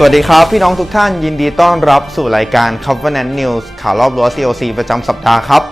สวัสดีครับ พี่น้องทุกท่านยินดีต้อนรับสู่รายการ Covenant News ข่าวรอบรั้ว COC ประจำสัปดาห์ครับ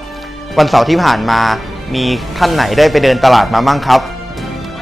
วันเสาร์ที่ผ่านมามีท่านไหนได้ไปเดินตลาดมามั่งครับ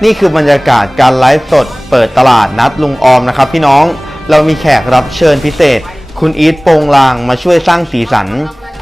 นี่คือบรรยากาศการไลฟ์สดเปิดตลาดนัดลุงออมนะครับ พี่น้องเรามีแขกรับเชิญพิเศษ คุณอีทโปงลางมาช่วยสร้างสีสัน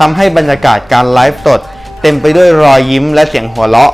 ทำให้บรรยากาศการไลฟ์สด เต็มไปด้วยรอยยิ้มและเสียงหัวเราะ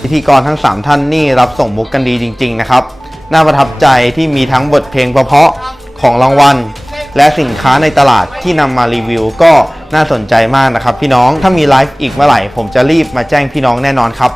พิธีกรทั้ง 3 ท่านนี่รับส่งมุกกันดีจริง ๆ นะครับน่าประทับใจที่มีทั้งบทเพลงเพราะ ของรางวัล และสินค้าในตลาดที่นำมารีวิวก็น่าสนใจมากนะครับพี่น้องถ้ามีไลฟ์อีกเมื่อไหร่ ผมจะรีบมาแจ้งพี่น้องแน่นอนครับ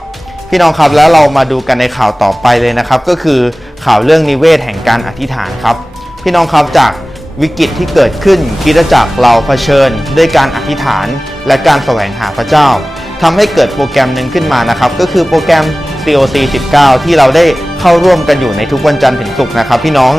พี่น้องครับแล้วเรามาดูกันในข่าวต่อไปเลยนะครับ ก็คือข่าวเรื่องนิเวศแห่งการอธิษฐานครับ พี่น้องครับจากวิกฤตที่เกิดขึ้นคริดจักรเราเผชิญ ด้วยการอธิษฐาน และการแสวงหาพระเจ้าทำให้เกิดโปรแกรมหนึ่งขึ้นมานะครับ ก็คือโปรแกรม COC 19 ที่เราได้เข้าร่วมกันอยู่ในทุกวันจันทร์ถึงศุกร์นะครับ พี่น้อง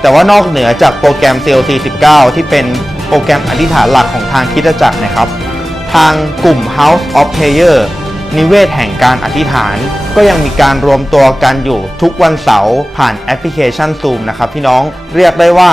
แต่ว่านอกเหนือจากโปรแกรม COC 19 ที่เป็นโปรแกรมอธิษฐานหลักของทางคิดจักรนะครับ ทางกลุ่ม House of Prayer นิเวศแห่งการอธิษฐาน ก็ยังมีการรวมตัวกันอยู่ทุกวันเสาร์ผ่านแอปพลิเคชัน Zoom นะครับพี่น้องเรียกได้ว่า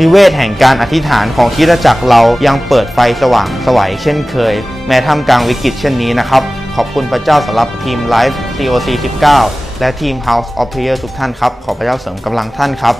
นิเวศแห่งการอธิษฐานของคิดจักรเรายังเปิดไฟสว่างสวัยเช่นเคย แม้ท่ามกลางวิกฤตเช่นนี้นะครับ ขอบคุณพระเจ้าสำหรับทีม Live COC 19และทีม House of Prayer ทุกท่านครับ ขอพระเจ้าเสริมกำลังท่านครับ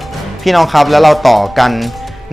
พี่น้องครับแล้วเราต่อกัน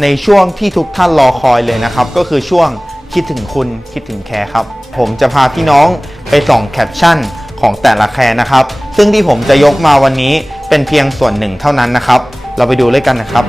ในช่วงที่ทุกท่านรอคอยเลยนะครับ ก็คือช่วงคิดถึงคุณคิดถึงแคร์ครับ ผมจะพาพี่น้องไปส่องแคปชั่นของแต่ละแคร์นะครับ ซึ่งที่ผมจะยกมาวันนี้เป็นเพียงส่วนหนึ่งเท่านั้นนะครับ เราไปดูเลยกันนะครับ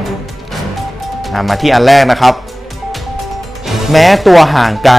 มาที่อันแรกนะครับ แม้ตัวห่างไกล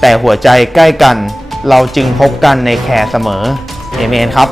แต่หัวใจใกล้กัน เราจึงพบกันในแคร์เสมอเอเมนครับ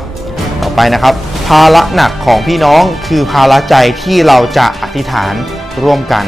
ต่อไปนะครับ ภาระหนักของพี่น้องคือภาระใจที่เราจะอธิษฐานร่วมกัน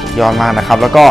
สุดยอดมากนะครับ แล้วก็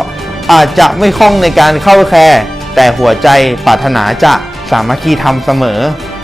อาจจะไม่คล่องในการเข้าแคร์แต่หัวใจปรารถนาจะสามัคคีทำเสมอ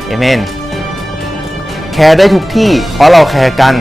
เอเมนแคร์ได้ทุกที่เพราะเราแคร์กัน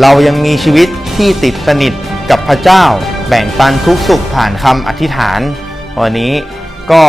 เรายังมีชีวิตที่ติดสนิทกับพระเจ้า แบ่งปันทุกสุขผ่านคำอธิษฐาน วันนี้ก็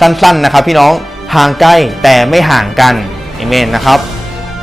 สั้นๆนะครับพี่น้องห่างใกล้แต่ไม่ห่างกันเอเมนนะครับ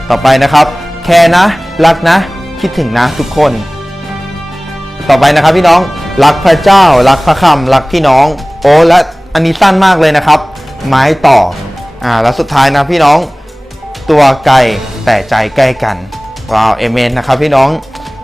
ต่อไปนะครับ แค่นะ รักนะ คิดถึงนะทุกคน ต่อไปนะครับพี่น้อง รักพระเจ้า รักพระคำรักพี่น้อง โอ้และอันนี้สั้นมากเลยนะครับ ไม้ต่อ อ่า แล้วสุดท้ายนะพี่น้อง ตัวไกลแต่ใจใกล้กัน ว้าว เอเมนนะครับพี่น้อง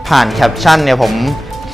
ผ่านแคปชั่นเนี่ยผม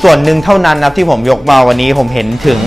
ส่วนหนึ่งเท่านั้นนะที่ผมยกมาวันนี้ผมเห็นถึง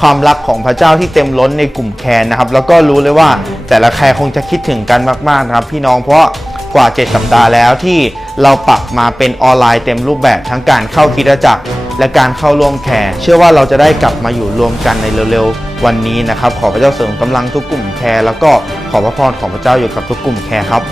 ความรักของพระเจ้าที่เต็มล้นในกลุ่มแคนนะครับ แล้วก็รู้เลยว่าแต่ละแคร์คงจะคิดถึงกันมากๆนะครับ พี่น้องเพราะ กว่า 7 สัปดาห์แล้วที่เราปรับมาเป็นออนไลน์เต็มรูปแบบทั้งการเข้าคิดจักร และการเข้าร่วมแคร์เชื่อว่าเราจะได้กลับมาอยู่รวมกันในเร็วๆ วันนี้นะครับ ขอพระเจ้าเสริมกำลังทุกกลุ่มแคร์แล้วก็ขอพระพรของพระเจ้าอยู่กับทุกกลุ่มแคร์ครับ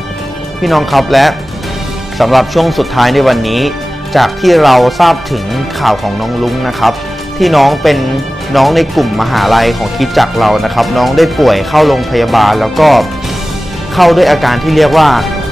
พี่น้องครับและสำหรับช่วงสุดท้ายในวันนี้ จากที่เราทราบถึงข่าวของน้องลุงนะครับ ที่น้องเป็นน้องในกลุ่มมหาลัยของคิดจักรเรานะครับ น้องได้ป่วยเข้าโรงพยาบาลแล้วก็เข้าด้วยอาการที่เรียกว่า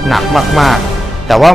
หนักมากๆ แต่ว่า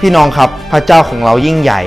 พี่น้องครับพระเจ้าของเรายิ่งใหญ่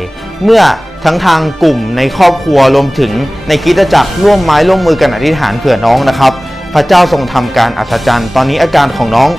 เมื่อทั้งทางกลุ่มในครอบครัวรวมถึงในคิดจักรร่วมไม้ร่วมมือกันอธิษฐานเผื่อน้องนะครับ พระเจ้าทรงทำการอัศจรรย์ ตอนนี้อาการของน้อง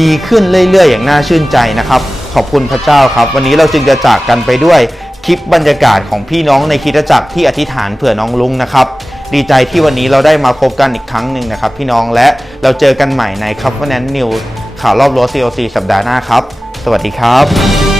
ดีขึ้นเรื่อยๆ อย่างน่าชื่นใจนะครับ ขอบคุณพระเจ้าครับ วันนี้เราจึงจะจากกันไปด้วยคลิปบรรยากาศของพี่น้องในคิดจักรที่อธิษฐานเผื่อน้องลุงนะครับดีใจที่วันนี้เราได้มาพบกันอีกครั้งหนึ่งนะครับ พี่น้องและเราเจอกันใหม่ใน Covenant News ข่าวรอบรั้ว COC สัปดาห์หน้าครับ สวัสดีครับ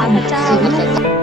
พระเจ้าคนละต้องรักษาพระเจ้า